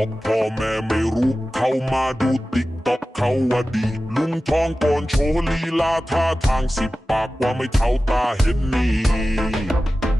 อกพ่อแม่ไม่รู้เข้ามาดูติ๊กต็อกเขาว่าดี ลุงทองก่อนโชว์ลีลาท่าทางสิบปากว่าไม่เท่าตาเห็นนี่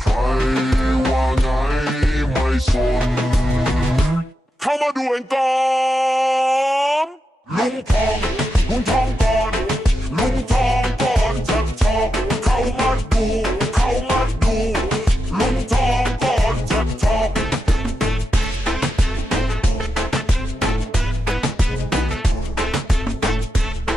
ใครว่าไงไม่สน เข้ามาดูเองก่อนลุงทอง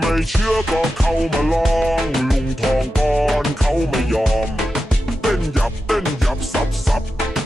ไม่เชื่อก็เข้ามาลองลุงทองก้อนเขาไม่ยอม เต้นหยับเต้นหยับสับสับ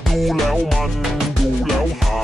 ดูแล้วมันดูแล้วหา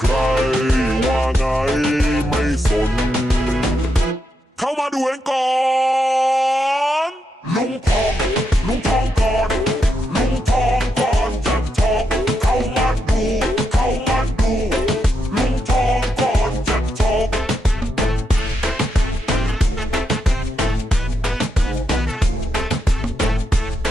ใครว่าไงไม่สน เข้ามาดูเองก่อน ลุงทองลุงทองก่อน